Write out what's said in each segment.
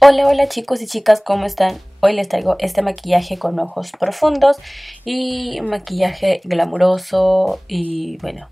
Hola, hola chicos y chicas, ¿cómo están? Hoy les traigo este maquillaje con ojos profundos y maquillaje glamuroso y bueno,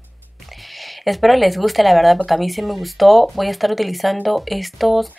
espero les guste la verdad porque a mí sí me gustó. Voy a estar utilizando estos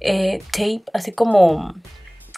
eh, tape, así como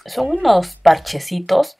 son unos parchecitos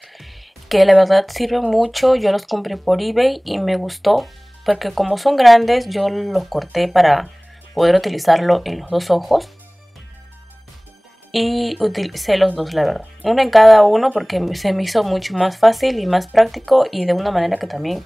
que la verdad sirven mucho. Yo los compré por eBay y me gustó porque como son grandes yo los corté para poder utilizarlo en los dos ojos y utilicé los dos la verdad. Uno en cada uno porque se me hizo mucho más fácil y más práctico y de una manera que también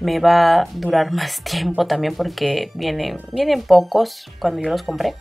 me va a durar más tiempo también porque vienen, vienen pocos cuando yo los compré.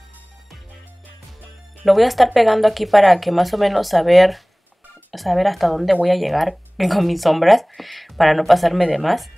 Lo voy a estar pegando aquí para que más o menos saber saber hasta dónde voy a llegar con mis sombras para no pasarme de más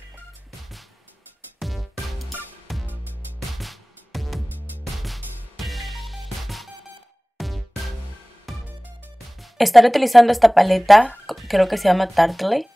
Estaré utilizando esta paleta, creo que se llama Tartley.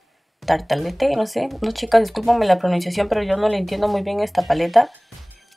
Tartalete, no sé. No, chicas, discúlpame la pronunciación, pero yo no le entiendo muy bien esta paleta.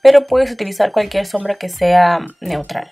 Pero puedes utilizar cualquier sombra que sea neutral.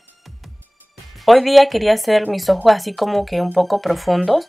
Hoy día quería hacer mis ojos así como que un poco profundos.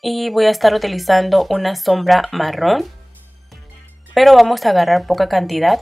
Y voy a estar utilizando una sombra marrón. Pero vamos a agarrar poca cantidad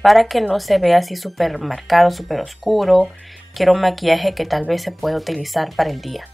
para que no se vea así súper marcado, súper oscuro quiero un maquillaje que tal vez se pueda utilizar para el día.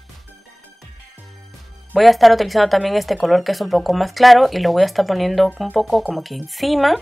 Voy a estar utilizando también este color que es un poco más claro y lo voy a estar poniendo un poco como que encima.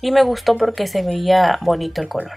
Y me gustó porque se veía bonito el color.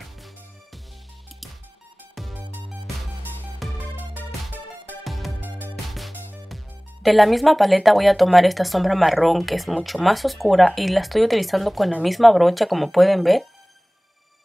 De la misma paleta voy a tomar esta sombra marrón que es mucho más oscura y la estoy utilizando con la misma brocha como pueden ver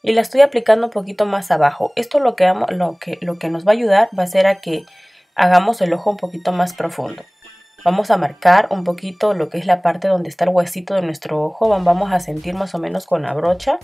y la estoy aplicando un poquito más abajo. Esto lo que, lo que, lo que nos va a ayudar va a ser a que hagamos el ojo un poquito más profundo. Vamos a marcar un poquito lo que es la parte donde está el huesito de nuestro ojo. Vamos a sentir más o menos con la brocha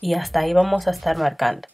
y hasta ahí vamos a estar marcando.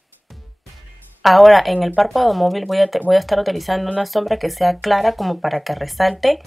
Ahora en el párpado móvil voy a, voy a estar utilizando una sombra que sea clara como para que resalte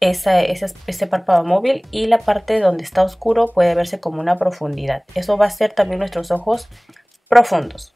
ese, párpado móvil y la parte donde está oscuro puede verse como una profundidad. Eso va a ser también nuestros ojos profundos.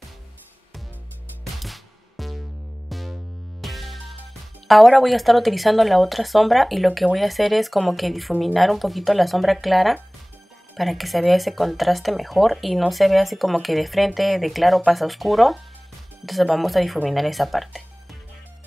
Ahora voy a estar utilizando la otra sombra y lo que voy a hacer es como que difuminar un poquito la sombra clara para que se vea ese contraste mejor y no se vea así como que de frente de claro pasa oscuro. Entonces vamos a difuminar esa parte.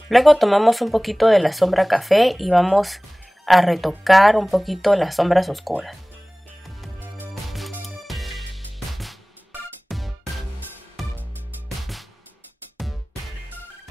Luego tomamos un poquito de la sombra café y vamos a retocar un poquito las sombras oscuras.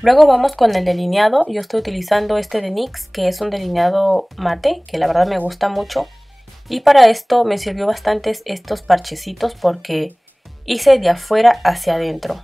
Luego vamos con el delineado. Yo estoy utilizando este de NYX, que es un delineado mate, que la verdad me gusta mucho. Y para esto me sirvió bastante estos parchecitos porque hice de afuera hacia adentro.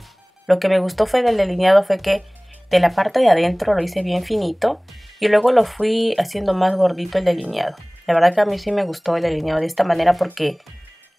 Lo que me gustó fue del delineado fue que de la parte de adentro lo hice bien finito y luego lo fui haciendo más gordito el delineado. La verdad que a mí sí me gustó el delineado de esta manera porque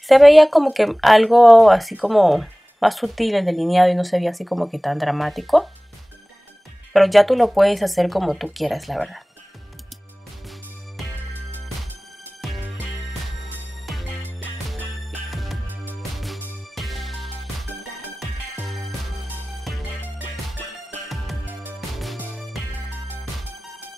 se veía como que algo así como más sutil el delineado y no se veía así como que tan dramático. Pero ya tú lo puedes hacer como tú quieras, la verdad.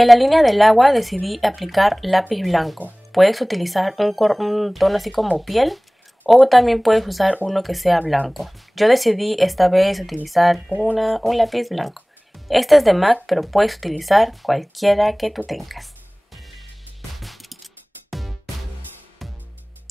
En la línea del agua decidí aplicar lápiz blanco. Puedes utilizar un, tono así como piel o también puedes usar uno que sea blanco. Yo decidí esta vez utilizar una, un lápiz blanco. Este es de MAC, pero puedes utilizar cualquiera que tú tengas.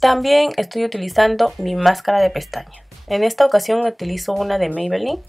También estoy utilizando mi máscara de pestañas. En esta ocasión utilizo una de Maybelline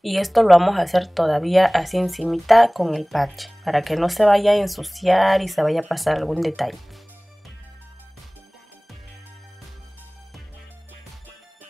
y esto lo vamos a hacer todavía así encimita con el parche para que no se vaya a ensuciar y se vaya a pasar algún detalle.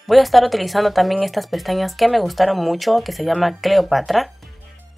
Voy a estar utilizando también estas pestañas que me gustaron mucho que se llama Cleopatra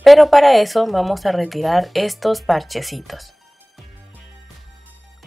pero para eso vamos a retirar estos parchecitos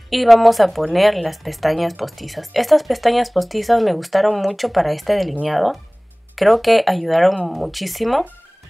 y vamos a poner las pestañas postizas. Estas pestañas postizas me gustaron mucho para este delineado Creo que ayudaron muchísimo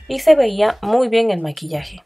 y se veía muy bien el maquillaje.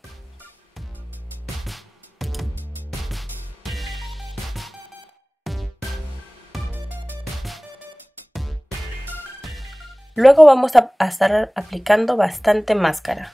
Luego vamos a, estar aplicando bastante máscara.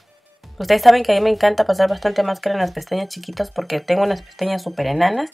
Ustedes saben que a mí me encanta pasar bastante máscara en las pestañas chiquitas porque tengo unas pestañas súper enanas.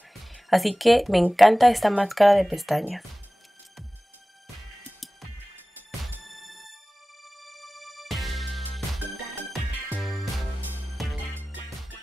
Así que me encanta esta máscara de pestañas.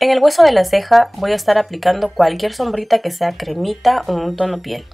En el hueso de la ceja voy a estar aplicando cualquier sombrita que sea cremita o un tono piel.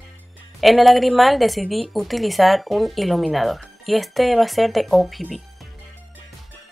En el lagrimal decidí utilizar un iluminador y este va a ser de OPB.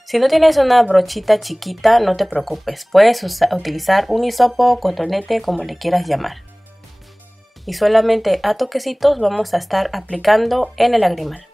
Si no tienes una brochita chiquita, no te preocupes, puedes utilizar un hisopo o cotonete como le quieras llamar. Y solamente a toquecitos vamos a estar aplicando en el lagrimal.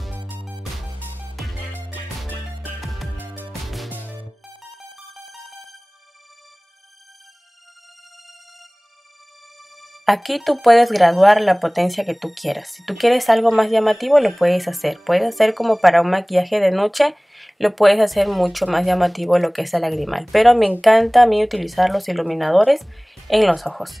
Aquí tú puedes graduar la potencia que tú quieras. Si tú quieres algo más llamativo, lo puedes hacer. Puedes hacer como para un maquillaje de noche, lo puedes hacer mucho más llamativo lo que es el lagrimal. Pero me encanta a mí utilizar los iluminadores en los ojos.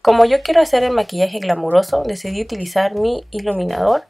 Como yo quiero hacer el maquillaje glamuroso, decidí utilizar mi iluminador.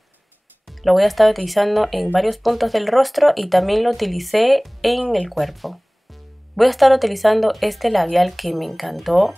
Lo voy a estar utilizando en varios puntos del rostro y también lo utilicé en el cuerpo. Voy a estar utilizando este labial que me encantó,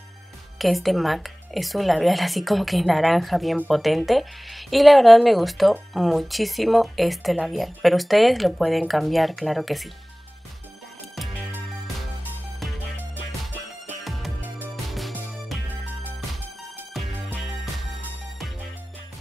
que es de MAC. Es un labial así como que naranja bien potente y la verdad me gustó muchísimo este labial. Pero ustedes lo pueden cambiar, claro que sí.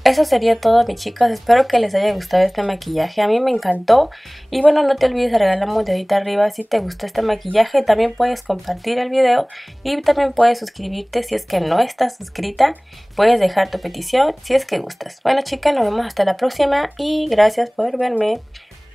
Eso sería todo mis chicas, espero que les haya gustado este maquillaje, a mí me encantó. Y bueno no te olvides de regalar un dedito arriba si te gustó este maquillaje, también puedes compartir el video y también puedes suscribirte si es que no estás suscrita, puedes dejar tu petición si es que gustas. Bueno chicas, nos vemos hasta la próxima y gracias por verme,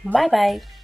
bye bye.